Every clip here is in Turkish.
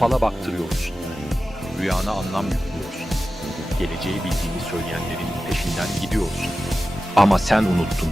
fala baktırıyorsun. Rüyana anlam yüklüyorsun. Geleceği bildiğini söyleyenlerin peşinden gidiyorsun. Ama sen unuttun.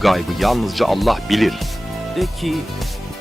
Gaybı yalnızca Allah bilir. De ki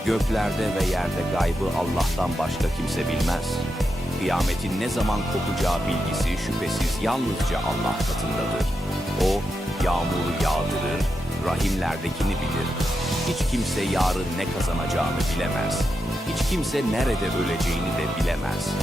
göklerde ve yerde gaybı Allah'tan başka kimse bilmez. Kıyametin ne zaman kopacağı bilgisi şüphesiz yalnızca Allah katındadır. O yağmuru yağdırır, rahimlerdekini bilir. Hiç kimse yarın ne kazanacağını bilemez. Hiç kimse nerede öleceğini de bilemez.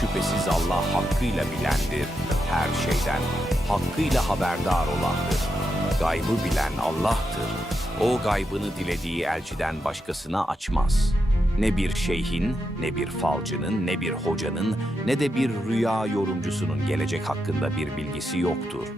Şüphesiz Allah hakkıyla bilendir, her şeyden hakkıyla haberdar olandır. Gaybı bilen Allah'tır. O gaybını dilediği elçiden başkasına açmaz. Ne bir şeyhin, ne bir falcının, ne bir hocanın, ne de bir rüya yorumcusunun gelecek hakkında bir bilgisi yoktur.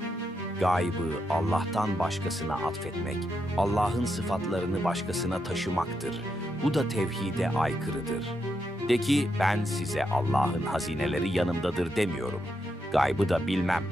Gaybı Allah'tan başkasına atfetmek, Allah'ın sıfatlarını başkasına taşımaktır. Bu da tevhide aykırıdır. De ki ben size Allah'ın hazineleri yanımdadır demiyorum. Gaybı da bilmem.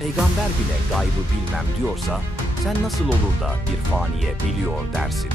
Peygamber bile gaybı bilmem diyorsa sen nasıl olur da bir faniye biliyor dersin.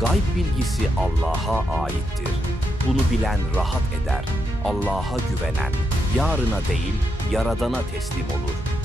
Gayb bilgisi Allah'a aittir. Bunu bilen rahat eder. Allah'a güvenen yarına değil yaradana teslim olur.